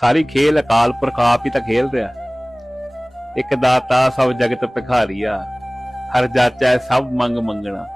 ਸਾਰੀ ਖੇਲ ਅਕਾਲ ਪੁਰਖ ਆਪ ਹੀ ਤਾਂ ਖੇਲ ਰਿਹਾ। ਇੱਕ ਦਾਤਾ ਸਭ ਜਗਤ ਭਿਖਾਰੀਆ, ਹਰ ਜਾਚੈ ਸਭ ਮੰਗ ਮੰਗਣਾ।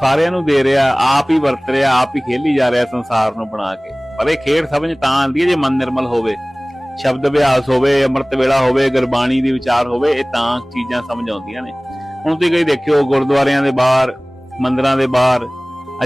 ਸਾਰਿਆਂ ਨੂੰ ਦੇ ਰਿਹਾ, ਆਪ ਹੀ ਵਰਤ ਰਿਹਾ, ਆਪ ਹੀ ਖੇਲੀ ਜਾ ਰਿਹਾ ਸੰਸਾਰ ਨੂੰ ਬਣਾ ਕੇ। ਪਰ ਇਹ ਖੇਡ ਸਮਝ ਤਾਂ ਆਉਂਦੀ ਹੈ ਜੇ ਮਨ ਨਿਰਮਲ ਹੋਵੇ। ਸ਼ਬਦ ਅਭਿਆਸ ਹੋਵੇ, ਅੰਮ੍ਰਿਤ ਵੇਲਾ ਹੋਵੇ, ਗੁਰਬਾਣੀ ਦੀ ਵਿਚਾਰ ਹੋਵੇ, ਇਹ ਤਾਂ ਚੀਜ਼ਾਂ ਸਮਝ ਆਉਂਦੀਆਂ ਨੇ। ਹੁਣ ਤੁਸੀਂ ਕਈ ਦੇਖਿਓ, ਗੁਰਦੁਆਰਿਆਂ ਦੇ ਬਾਹਰ, ਮੰਦਿਰਾਂ ਦੇ ਬਾਹਰ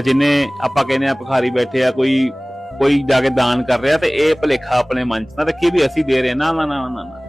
ਜਿੰਨੇ ਆਪਾਂ ਕਹਿੰਦੇ ਆ ਭਿਖਾਰੀ ਬੈਠੇ ਆ, ਕੋਈ ਕੋਈ ਜਾ ਕੇ ਦਾਨ ਕਰ ਰਿਹਾ ਤੇ ਇਹ ਭਲੇਖਾ ਆਪਣੇ ਮਨ 'ਚ ਨਾ ਰੱਖੀ ਵੀ ਅਸੀਂ ਦੇ ਰਹੇ ਨਾ ਨਾ ਨਾ ਨਾ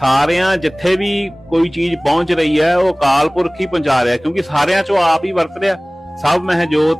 ਸਾਰਿਆਂ ਜਿੱਥੇ ਵੀ ਕੋਈ ਚੀਜ਼ ਪਹੁੰਚ ਰਹੀ ਹੈ, ਉਹ ਅਕਾਲ ਪੁਰਖ ਹੀ ਪਹੁੰਚਾ ਰਿਹਾ, ਕਿਉਂਕਿ ਸਾਰਿਆਂ 'ਚੋਂ ਆਪ ਹੀ ਵਰਤ ਰਿਹਾ। ਸਭ ਮਹਿ ਜੋਤ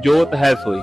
ਜੋਤ ਹੈ ਸੋਈ।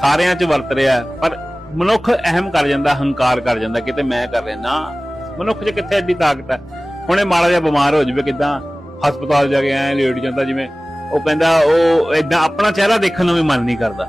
ਸਾਰਿਆਂ 'ਚ ਵਰਤ ਰਿਹਾ, ਪਰ ਮਨੁੱਖ ਅਹਿਮ ਕਰ ਜਾਂਦਾ, ਹੰਕਾਰ ਕਰ ਜਾਂਦਾ, ਕਿਤੇ ਮੈਂ ਕਰ ਰਿਹਾ, ਨਾ। ਮਨੁੱਖ 'ਚ ਕਿੱਥੇ ਐਡੀ ਤਾਕਤ ਹੈ? ਹੁਣ ਇਹ ਮਾੜਾ ਜਿਹਾ ਬਿਮਾਰ ਹੋ ਜਾਵੇ, ਕਿਦਾਂ ਹਸਪਤਾਲ ਜਾ ਕੇ ਐ ਲੇਟ ਜਾਂਦਾ, ਜਿਵੇਂ ਉਹ ਕਹਿੰਦਾ, ਉਹ ਇਦਾਂ ਆਪਣਾ ਚਿਹਰਾ ਦੇਖਣ ਨੂੰ ਵੀ ਮਨ ਨਹੀਂ ਕਰਦਾ।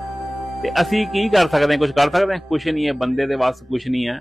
ਤੇ ਅਸੀਂ ਕੀ ਕਰ ਸਕਦੇ ਹਾਂ? ਕੁਝ ਕਰ ਸਕਦੇ ਹਾਂ? ਕੁਝ ਨਹੀਂ ਹੈ। ਬੰਦੇ ਦੇ ਵਾਸਤੇ ਕੁਝ ਨਹੀਂ ਹੈ।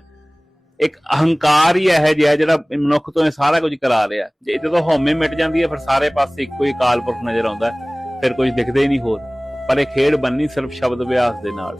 ਇੱਕ ਅਹੰਕਾਰ ਹੀ ਇਹ ਜਿਹਾ ਜਿਹੜਾ ਮਨੁੱਖ ਤੋਂ ਇਹ ਸਾਰਾ ਕੁਝ ਕਰਾ ਰਿਹਾ ਜੇ ਜਦੋਂ ਹਉਮੈ ਮਿਟ ਜਾਂਦੀ ਹੈ, ਫਿਰ ਸਾਰੇ ਪਾਸੇ ਇੱਕੋ ਹੀ ਅਕਾਲ ਪੁਰਖ ਨਜ਼ਰ ਆਉਂਦਾ ਫਿਰ ਕੁਝ ਦਿਖਦਾ ਹੀ ਨਹੀਂ ਹੋਰ। ਪਰ ਇਹ ਖੇਡ ਬੰਨੀ ਸਿਰਫ ਸ਼ਬਦ ਅਭਿਆਸ ਦੇ ਨਾਲ,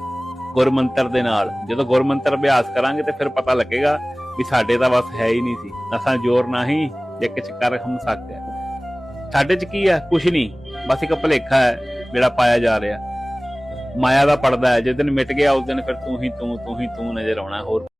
ਗੁਰਮੰਤਰ ਦੇ ਨਾਲ। ਜਦੋਂ ਗੁਰਮੰਤਰ ਅਭਿਆਸ ਕਰਾਂਗੇ ਤੇ ਫਿਰ ਪਤਾ ਲੱਗੇਗਾ ਵੀ ਸਾਡੇ ਤਾਂ ਬਸ ਹੈ ਹੀ ਨਹੀਂ ਸੀ। ਅਸਾਂ ਜ਼ੋਰ ਨਹੀਂ ਜੇ ਕਿਛ ਕਰ ਹਮ ਸਕਿਆ ਸਾਡੇ ਚ ਕੀ ਹੈ? ਕੁਝ ਨਹੀਂ। ਬਸ ਇੱਕ ਭਲੇਖਾ ਹੈ ਜਿਹੜਾ ਪਾਇਆ ਜਾ ਰਿਹਾ। ਮਾਇਆ ਦਾ ਪੜਦਾ ਹੈ। ਜਿਸ ਦਿਨ ਮਿਟ ਗਿਆ, ਉਸ ਦਿਨ ਫਿਰ ਤੂੰ ਹੀ ਤੂੰ ਤੂੰ ਹੀ ਤੂੰ ਨਜ਼ਰ ਆਉਣਾ, ਹੋਰ